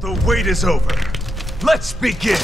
The wait is over. Let's begin!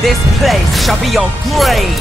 This place shall be your grave!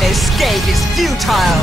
Escape is futile!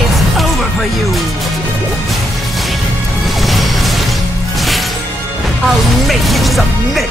It's over for you! I'll make you submit!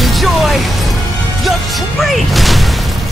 Enjoy your treat!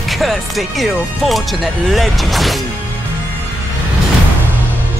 Curse the ill fortune that led you to.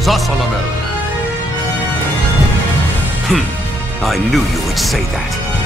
Zasalamel, hmm. I knew you would say that.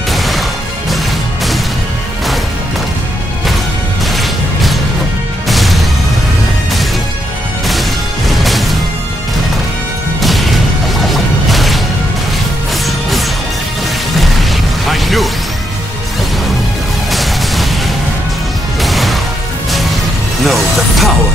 The power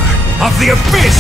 of the Abyss!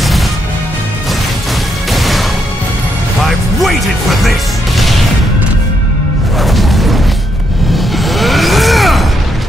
I've waited for this!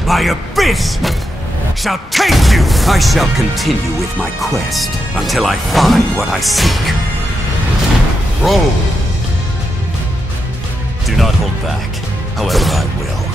My abyss shall take you! I shall continue with my quest until I find what I seek. roll. Do not hold back. However, I will.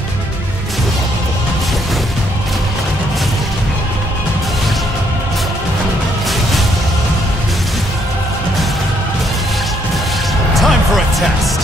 For a test.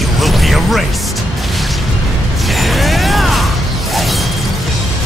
You will be erased.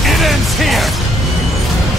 It ends here.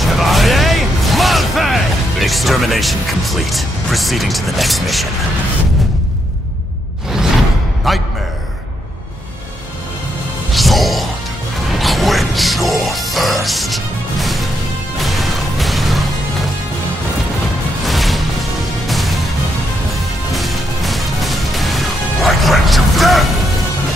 Chevalier Malfe! Extermination complete. Proceeding to the next mission.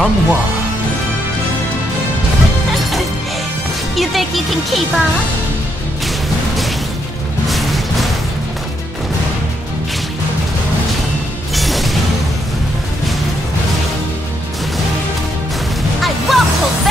Xianghua, You think you can keep up? I won't hold back!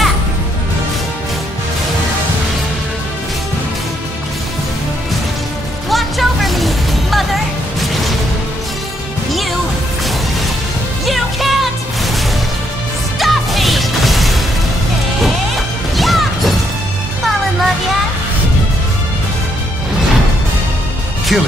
Kilik,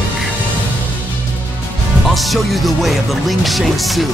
I'll show you the way of the Ling Sheng Su.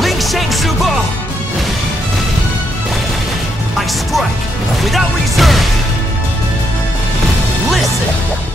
Ling Sheng Su Bo! I strike without reserve! Listen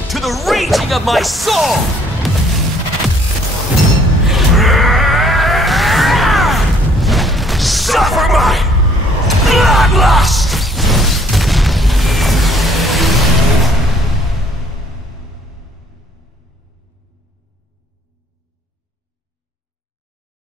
to the raging of my soul!